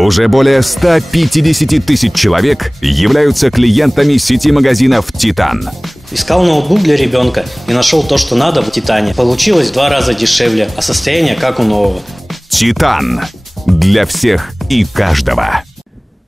Уже более 150 тысяч человек являются клиентами сети магазинов «Титан». Искал ноутбук для ребенка и нашел то, что надо в «Титане». Получилось в два раза дешевле, а состояние как у нового. «Титан» для всех и каждого.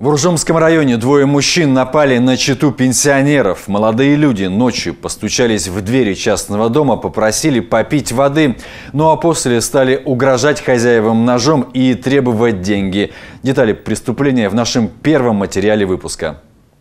В Уржумском районе двое мужчин напали на читу пенсионеров. Молодые люди ночью постучались в двери частного дома, попросили попить воды, ну а после стали угрожать хозяевам ножом и требовать деньги. Детали преступления в нашем первом материале выпуска.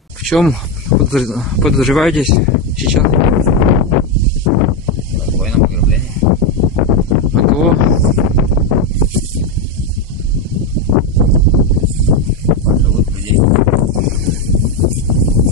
В чем подозреваетесь сейчас?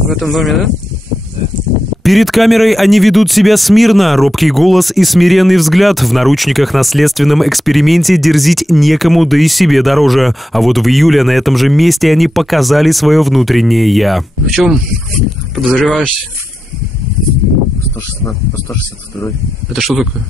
В этом доме, да? Перед камерой они ведут себя смирно, робкий голос и смиренный взгляд. В наручниках на следственном эксперименте дерзить некому, да и себе дороже. А вот в июле на этом же месте они показали свое внутреннее «я». В чем подозреваешься? 116, 162. Это что такое?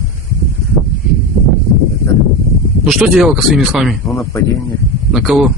Ну что делал своими словами? Ну, нападение На кого?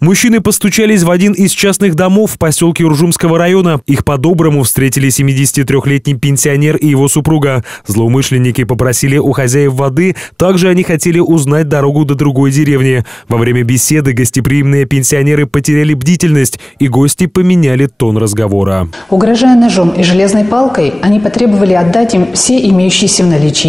Мужчины постучались в один из частных домов в поселке Уржумского района. Их по-доброму встретили 73-летний пенсионер и его супруга. Злоумышленники попросили у хозяев воды. Также они хотели узнать дорогу до другой деревни. Во время беседы гостеприимные пенсионеры потеряли бдительность, и гости поменяли тон разговора. Угрожая ножом и железной палкой, они потребовали отдать им все имеющиеся в наличии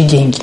деньги.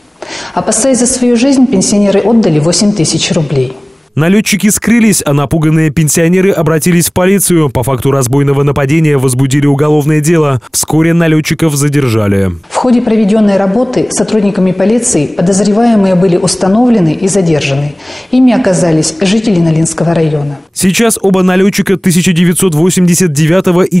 Опасаясь за свою жизнь, пенсионеры отдали 8 тысяч рублей. Налетчики скрылись, а напуганные пенсионеры обратились в полицию. По факту разбойного нападения возбудили уголовное дело. Вскоре налетчиков задержали. В ходе проведенной работы сотрудниками полиции подозреваемые были установлены и задержаны. Ими оказались жители Налинского района. Сейчас оба налетчика 1989 и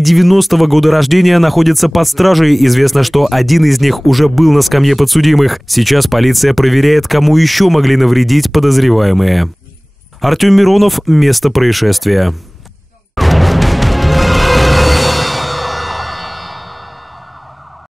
90 года рождения находятся под стражей. Известно, что один из них уже был на скамье подсудимых. Сейчас полиция проверяет, кому еще могли навредить подозреваемые. Артем Миронов. Место происшествия.